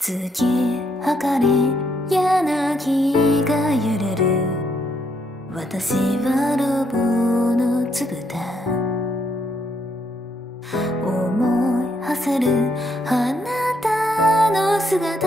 月明かり柳が揺れる。私はロボのつぶた思い馳せるあなたの姿。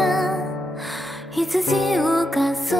羊を数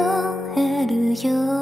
えるよ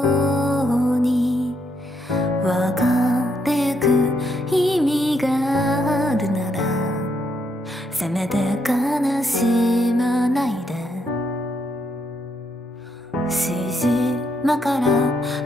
から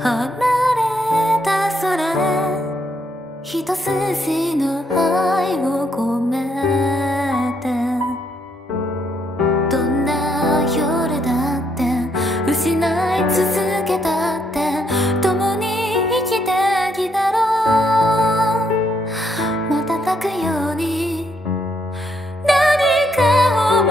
離れた空へ。一筋の愛を込め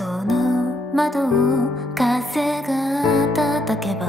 その窓を風が叩けば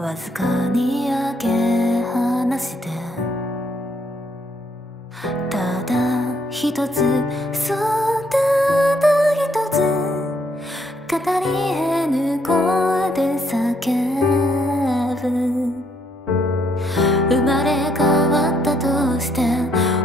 わずかに開け放してただ一つそうただ一つ語りえぬ声で叫ぶ。生まれ変わったとして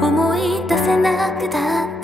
思い出せなくたって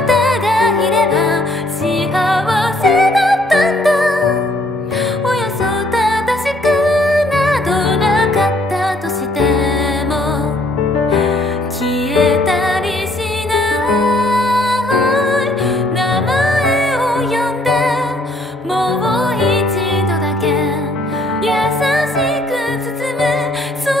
しく包む